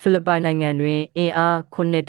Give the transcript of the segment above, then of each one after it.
ဖိလစ်ပိုင်နိုင်ငံတွင်အင်အား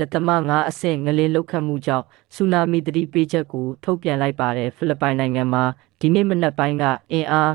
9.5အဆင့်ငလင်လှုပ်ခတ်မှုကြောင့်ဆူနာမီသတိပေးချက်ကိုထုတ်ပြန်လိုက်ပါတယ်ဖိလစ်ပိုင်နိုင်ငံမှာ ဒီနေ့မနက်ပိုင်းကအင်အား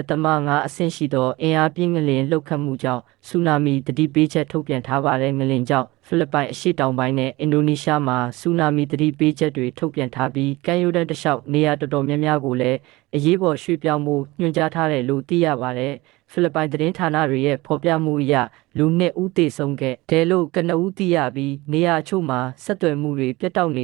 9.5အဆင့်ရှိသောအင်အားပြင်းငလင်လှုပ်ခတ်မှုကြောင့်ဆူနာမီသတိပေးချက်ထုတ်ပြန်ထားပါတယ်ငလင်ကြောင့်ဖိလစ်ပိုင်အရှေ့တောင်ပိုင်းနဲ့အင်ဒိုနီးရှားမှာဆူနာမီသတိပေးချက်တွေထုတ်ပြန်ထားပြီးကမ်းရိုးတန်းတစ်လျှောက်နေရာတော်တော်များများကိုလည်းအရေးပေါ်ရွှေ့ပြောင်းမှုညွှန်ကြားထားတယ်လို့သိရပါတယ်ဖိလစ်ပိုင်သတင်းဌာနတွေရဲ့ဖော်ပြမှုအရလူနှစ်ဦးသေဆုံးခဲ့တယ်လို့ကနဦးသိရပြီးနေရာအချို့မှာဆက်သွယ်မှုတွေပြတ်တောက်နေ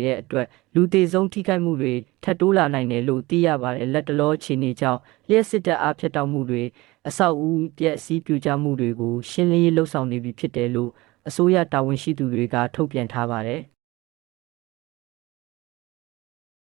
တဲ့အတွက် လူသေဆုံးထိခိုက်မှုတွေထပ်တိုးလာနိုင်တယ်လို့သိရပါတယ်လက်တလောအခြေအနေကြောင့်လျှက်စစ်တပ်အားဖြတ်တောက်မှုတွေအဆောက်အဦပျက်စီးပြိုကျမှုတွေကိုရှင်းလင်းရေးလှုပ်ဆောင်နေပြီဖြစ်တယ်လို့အစိုးရတာဝန်ရှိသူတွေကထုတ်ပြန်ထားပါတယ်